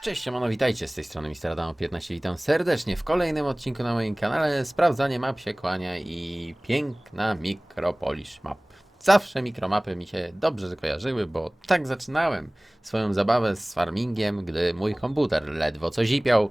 Cześć, siemano, witajcie z tej strony Mr. Adamo 15. Witam serdecznie w kolejnym odcinku na moim kanale. Sprawdzanie map się kłania i piękna Mikropolish Map. Zawsze mikromapy mi się dobrze kojarzyły, bo tak zaczynałem swoją zabawę z farmingiem, gdy mój komputer ledwo co zipiał.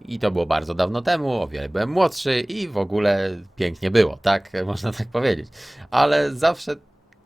I to było bardzo dawno temu, o wiele byłem młodszy i w ogóle pięknie było, tak? Można tak powiedzieć. Ale zawsze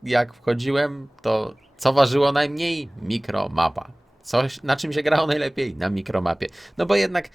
jak wchodziłem, to co ważyło najmniej? Mikromapa. Coś, na czym się grało najlepiej? Na mikromapie. No bo jednak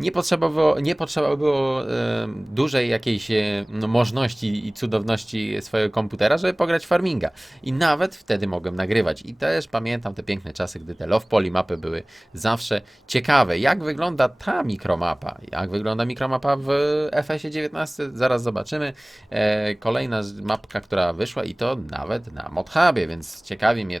nie potrzeba było, nie potrzeba było e, dużej jakiejś no, możności i cudowności swojego komputera, żeby pograć farminga. I nawet wtedy mogłem nagrywać. I też pamiętam te piękne czasy, gdy te love poly mapy były zawsze ciekawe. Jak wygląda ta mikromapa? Jak wygląda mikromapa w FS-ie 19? Zaraz zobaczymy. E, kolejna mapka, która wyszła i to nawet na ModHubie, więc ciekawi mnie,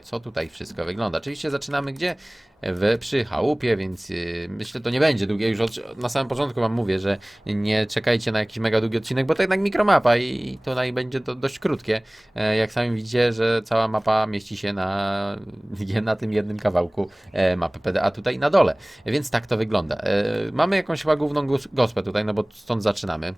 co tutaj wszystko wygląda. Oczywiście zaczynamy gdzie? W, przy chałupie, więc yy, myślę, to nie będzie długie. Już od, na samym początku wam mówię, że nie czekajcie na jakiś mega długi odcinek, bo to jednak mikromapa i, i tutaj będzie to dość krótkie. E, jak sami widzicie, że cała mapa mieści się na, na tym jednym kawałku e, mapy PDA tutaj na dole. Więc tak to wygląda. E, mamy jakąś chyba główną gos- gospę tutaj, no bo stąd zaczynamy.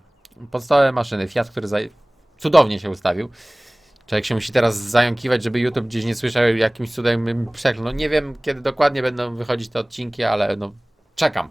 Podstawowe maszyny, Fiat, który za... cudownie się ustawił. Człowiek się musi teraz zająkiwać, żeby YouTube gdzieś nie słyszał jakimś cudem przeklął. No nie wiem, kiedy dokładnie będą wychodzić te odcinki, ale no czekam.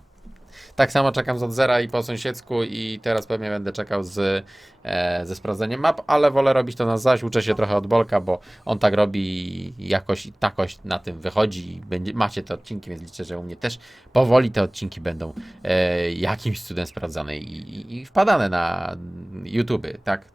Tak samo czekam z od zera i po sąsiedzku i teraz pewnie będę czekał z, e, ze sprawdzeniem map, ale wolę robić to na zaś. Uczę się trochę od Bolka, bo on tak robi i jakoś i takoś na tym wychodzi i będzie, macie te odcinki, więc liczę, że u mnie też powoli te odcinki będą e, jakimś cudem sprawdzane i, i, i wpadane na YouTube, tak?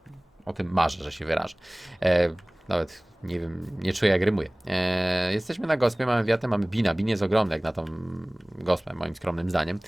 O tym marzę, że się wyrażę. E, nawet nie wiem, nie czuję jak rymuję. E, jesteśmy na gospie, mamy wiatę, mamy bina. Bin jest ogromny jak na tą gospę, moim skromnym zdaniem.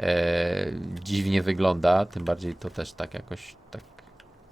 E, dziwnie wygląda, tym bardziej to też tak jakoś tak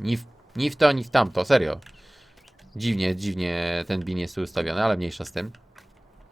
ni w, ni w to, ni w tamto, serio. Dziwnie, dziwnie ten bin jest tu ustawiony, ale mniejsza z tym.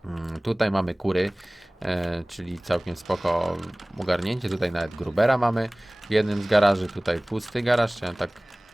Mm, tutaj mamy kury, e, czyli całkiem spoko ogarnięcie. Tutaj nawet grubera mamy w jednym z garaży, tutaj pusty garaż. Chciałem tak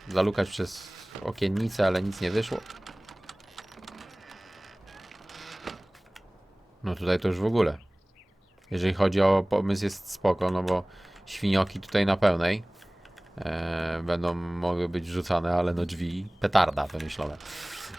zalukać przez okiennicę, ale nic nie wyszło. No tutaj to już w ogóle. Jeżeli chodzi o pomysł jest spoko, no bo świnioki tutaj na pełnej e, będą mogły być wrzucane, ale no drzwi petarda wymyślone.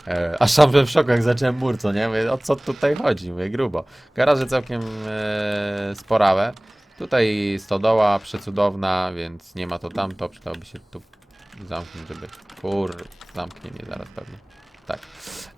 E, aż sam byłem w szoku jak zacząłem mur, co nie? Mówię, o co tutaj chodzi? Mówię, grubo. Garaże całkiem e, sporawe. Tutaj stodoła przecudowna, więc nie ma to tamto. Przydałoby się tu zamknąć, żeby... Kur... Zamknie mnie zaraz pewnie. Tak.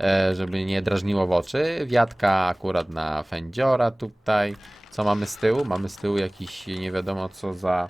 E, żeby nie drażniło w oczy. Wiatka akurat na fędziora tutaj. Co mamy z tyłu? Mamy z tyłu jakiś nie wiadomo co za...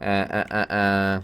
E, e, e, e.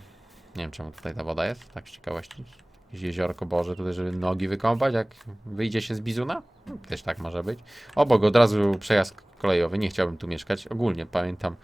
Nie wiem czemu tutaj ta woda jest, tak z ciekawości. Jeziorko Boże, tutaj żeby nogi wykąpać, jak wyjdzie się z bizuna? No, Też tak może być. Obok od razu przejazd kolejowy, nie chciałbym tu mieszkać. Ogólnie pamiętam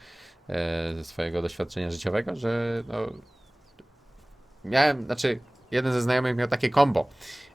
e, ze swojego doświadczenia życiowego, że no, miałem, znaczy jeden ze znajomych miał takie kombo,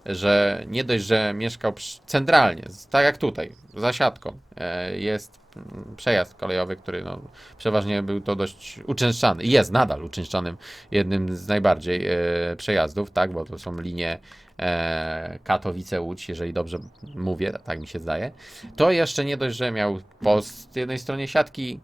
że nie dość, że mieszkał centralnie, tak jak tutaj, za siatką, e, jest mm, przejazd kolejowy, który no, przeważnie był to dość uczęszczany jest nadal uczęszczanym jednym z najbardziej e, przejazdów, tak, bo to są linie e, Katowice-Łódź, jeżeli dobrze mówię, tak mi się zdaje, to jeszcze nie dość, że miał po z jednej stronie siatki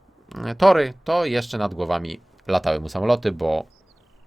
tory, to jeszcze nad głowami latały mu samoloty, bo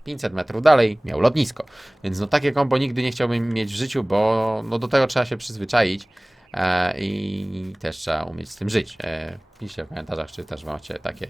500 metrów dalej miał lotnisko. Więc no takie kombo nigdy nie chciałbym mieć w życiu, bo no do tego trzeba się przyzwyczaić e, i też trzeba umieć z tym żyć. E, piszcie w komentarzach, czy też macie takie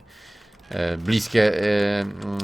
e, bliskie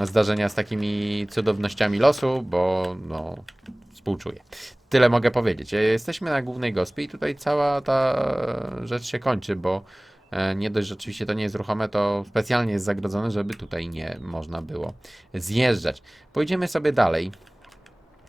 e, zdarzenia z takimi cudownościami losu, bo no współczuję. Tyle mogę powiedzieć. E, Jesteśmy na głównej gospie i tutaj cała ta rzecz się kończy, bo nie dość, że oczywiście to nie jest ruchome, to specjalnie jest zagrodzone, żeby tutaj nie można było zjeżdżać. Pójdziemy sobie dalej.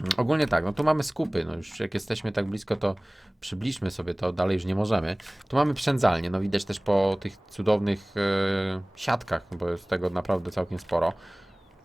Mm, Ogólnie tak, no tu mamy skupy, no już jak jesteśmy tak blisko, to przybliżmy sobie to, dalej już nie możemy. Tu mamy przędzalnię, no widać też po tych cudownych e, siatkach, bo jest tego naprawdę całkiem sporo.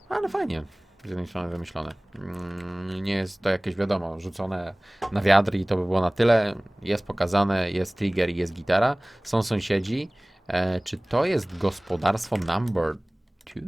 Ale fajnie, z jednej strony wymyślone. Mm, Nie jest to jakieś, wiadomo, rzucone na wiatr i to by było na tyle. Jest pokazane, jest trigger i jest gitara. Są sąsiedzi. E, czy to jest gospodarstwo number two?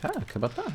Tak, chyba tak.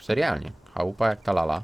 Serialnie. Chałupa jak ta lala.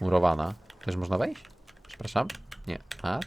Murowana. Też można wejść? Przepraszam? Nie. A?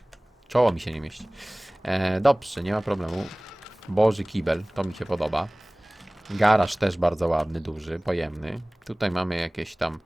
Czoło mi się nie mieści. E, dobrze, nie ma problemu. Boży kibel, to mi się podoba. Garaż też bardzo ładny, duży, pojemny. Tutaj mamy jakieś tam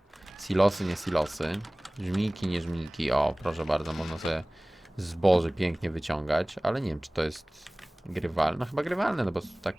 silosy, nie silosy. Żmijki, nie żmijki. O, proszę bardzo, można sobie zboże pięknie wyciągać, ale nie wiem, czy to jest grywalne. No chyba grywalne, no bo tak,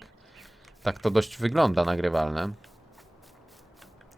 tak to dość wygląda nagrywalne.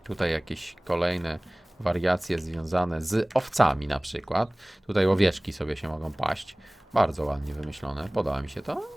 Tutaj jakieś kolejne wariacje związane z owcami na przykład. Tutaj owieczki sobie się mogą paść. Bardzo ładnie wymyślone, podoba mi się to.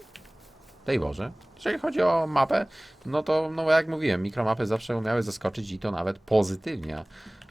Dej Boże. Jeżeli chodzi o mapę, no to, no jak mówiłem, mikromapy zawsze umiały zaskoczyć i to nawet pozytywnie.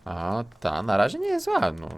A ta na razie nie jest zła, no.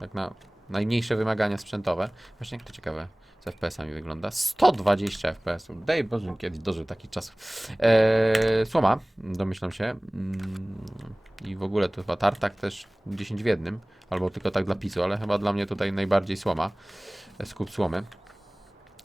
Jak na najmniejsze wymagania sprzętowe. Właśnie jak to ciekawe z FPS-ami wygląda. 120 FPS-ów. Dej Boże, kiedyś dożył takich czasów. Eee, słoma, domyślam się. Mm, I w ogóle to chyba tartak też 10 w jednym. Albo tylko tak dla pisu, ale chyba dla mnie tutaj najbardziej słoma. E, Skup słomy.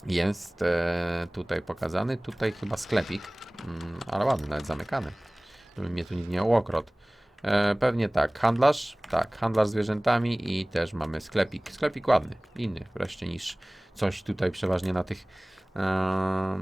Jest e, tutaj pokazany. Tutaj chyba sklepik. Mm, ale ładny, nawet zamykany. Żeby mnie tu nikt nie łokrot. E, pewnie tak. Handlarz. Tak, handlarz zwierzętami i też mamy sklepik. Sklepik ładny. Inny wreszcie niż coś tutaj przeważnie na tych e,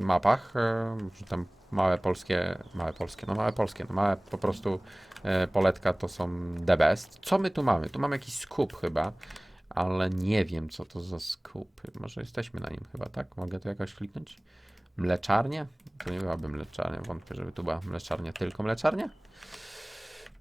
mapach. E, tam małe polskie, małe polskie, no małe polskie, no małe po prostu e, poletka to są the best. Co my tu mamy? Tu mamy jakiś skup chyba, ale nie wiem co to za skup. Może jesteśmy na nim chyba, tak? Mogę tu jakoś kliknąć? Mleczarnia? To nie byłaby mleczarnia, wątpię, żeby tu była mleczarnia, tylko mleczarnia?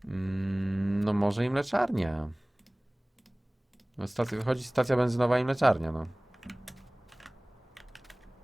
Mm, no może i mleczarnia. No stacja, wychodzi stacja benzynowa i mleczarnia, no.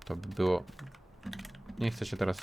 To by było... Nie chcę się teraz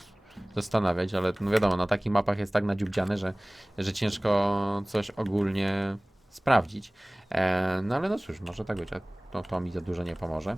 zastanawiać, ale no wiadomo, na takich mapach jest tak nadziubdziane, że, że ciężko coś ogólnie sprawdzić. E, no ale no cóż, może tak być, to, to mi za dużo nie pomoże.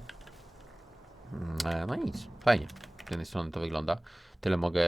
Mm, E, no nic, fajnie. Z jednej strony to wygląda. Tyle mogę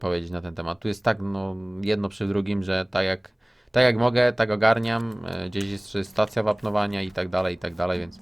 powiedzieć na ten temat. Tu jest tak, no, jedno przy drugim, że tak jak, tak jak mogę, tak ogarniam. E, Gdzieś jest stacja wapnowania i tak dalej, i tak dalej, więc,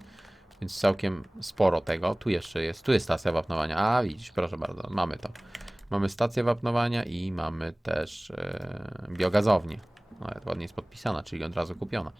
więc całkiem sporo tego. Tu jeszcze jest, tu jest stacja wapnowania. A, widzisz, proszę bardzo, mamy to. Mamy stację wapnowania i mamy też e, biogazownię. Nawet ładnie jest podpisana, czyli od razu kupiona.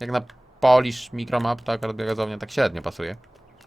Jak na Polish Micromap, to akurat biogazownia tak średnio pasuje.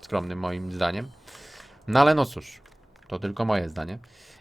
Skromnym moim zdaniem. No ale no cóż, to tylko moje zdanie.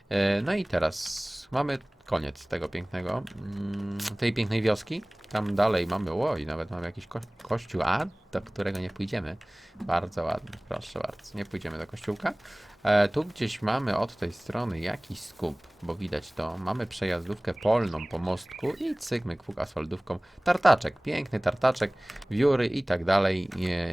E, No i teraz mamy koniec tego pięknego, mm, tej pięknej wioski. Tam dalej mamy, oj, nawet mamy jakiś ko kościół, a do którego nie pójdziemy. Bardzo ładny, proszę bardzo. Nie pójdziemy do kościółka. E, tu gdzieś mamy od tej strony jakiś skup, bo widać to. Mamy przejazdówkę polną po mostku i cyk, myk, asfaltówką. Tartaczek, piękny tartaczek, wióry i tak dalej i,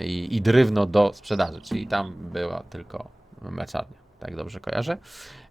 i, i drewno do sprzedaży, czyli tam była tylko mleczarnia, tak dobrze kojarzę.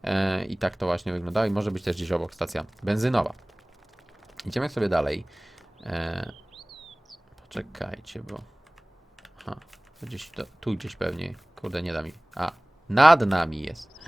E, I tak to właśnie wyglądało i może być też gdzieś obok stacja benzynowa. Idziemy sobie dalej. E, poczekajcie, bo... Aha, gdzieś to, tu gdzieś pewnie, kurde nie da mi... A, nad nami jest.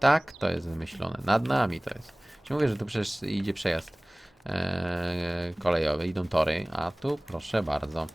Tak, to jest wymyślone. Nad nami to jest. Ci mówię, że tu przecież idzie przejazd e, kolejowy, idą tory, a tu proszę bardzo.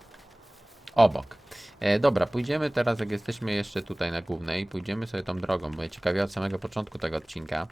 Obok. E, dobra, pójdziemy teraz, jak jesteśmy jeszcze tutaj na głównej, pójdziemy sobie tą drogą, bo mnie ciekawi od samego początku tego odcinka.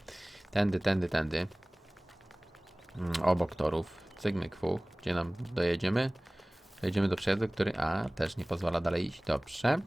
Tędy, tędy, tędy. Mm, obok torów. Cygmyk fuch. Gdzie nam dojedziemy? Dojedziemy do przejazdu, który... A, też nie pozwala dalej iść. Dobrze.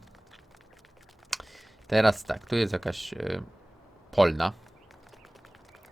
Teraz tak, tu jest jakaś y, polna.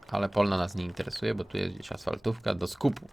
Ale polna nas nie interesuje, bo tu jest gdzieś asfaltówka do skupu.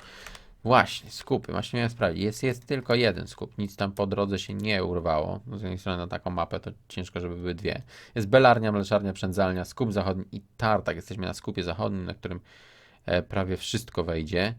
Właśnie, skupy. Właśnie miałem sprawdzić. Jest, jest tylko jeden skup. Nic tam po drodze się nie urwało. Z jednej strony na taką mapę to ciężko, żeby były dwie. Jest belarnia, mleczarnia, przędzalnia, skup zachodni i tartak. Jesteśmy na skupie zachodnim, na którym e, prawie wszystko wejdzie.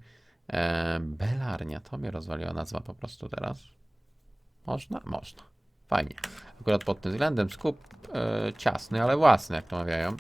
E, belarnia, to mnie rozwaliła nazwa po prostu teraz. Można? Można. Fajnie. Akurat pod tym względem skup e, ciasny, ale własny, jak to mawiają.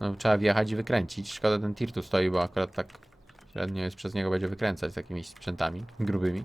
No, trzeba wjechać i wykręcić. Szkoda ten tir tu stoi, bo akurat tak średnio jest przez niego będzie wykręcać z jakimiś sprzętami grubymi.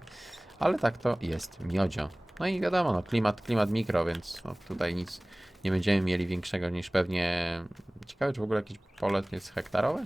Ale tak to jest miodzio. No i wiadomo, no klimat, klimat mikro, więc no, tutaj nic nie będziemy mieli większego niż pewnie... Ciekawe, czy w ogóle jakieś pole jest hektarowe?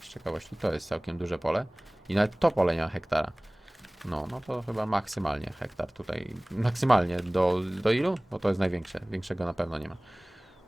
Z ciekawości, to jest całkiem duże pole. I nawet to pole nie ma hektara. No, no to chyba maksymalnie hektar tutaj. Maksymalnie do, do ilu? Bo to jest największe. Większego na pewno nie ma.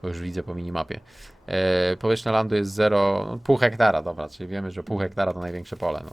Bo już widzę po minimapie. E, powierzchnia landu jest 0, no, pół hektara, dobra, czyli wiemy, że pół hektara to największe pole. No.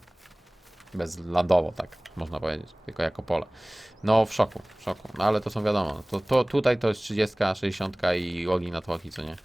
bezlandowo, tak można powiedzieć, tylko jako pole. No w szoku, w szoku, no ale to są wiadomo, to, to tutaj to jest 30, 60 i łogi na tłoki, co nie?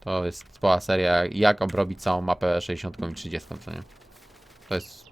To jest cała seria, jak obrobić całą mapę 60 i 30, co nie? To jest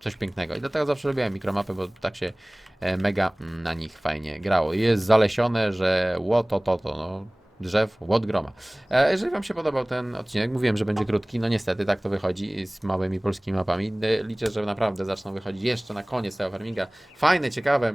coś pięknego i dlatego zawsze lubiłem mikromapy, bo tak się e, mega mm, na nich fajnie grało. Jest zalesione, że łoto to to, no drzew, łot groma. E, jeżeli Wam się podobał ten odcinek, mówiłem, że będzie krótki, no niestety tak to wychodzi z małymi polskimi mapami. Liczę, że naprawdę zaczną wychodzić jeszcze na koniec tego farminga. Fajne, ciekawe,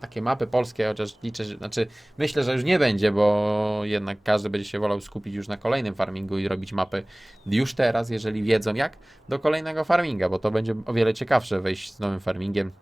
takie mapy polskie, chociaż liczę, że, znaczy myślę, że już nie będzie, bo jednak każdy będzie się wolał skupić już na kolejnym farmingu i robić mapy już teraz, jeżeli wiedzą jak, do kolejnego farminga, bo to będzie o wiele ciekawsze wejść z nowym farmingiem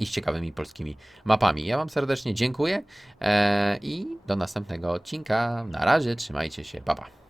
i z ciekawymi polskimi mapami. Ja Wam serdecznie dziękuję e, i do następnego odcinka. Na razie, trzymajcie się, papa. Pa.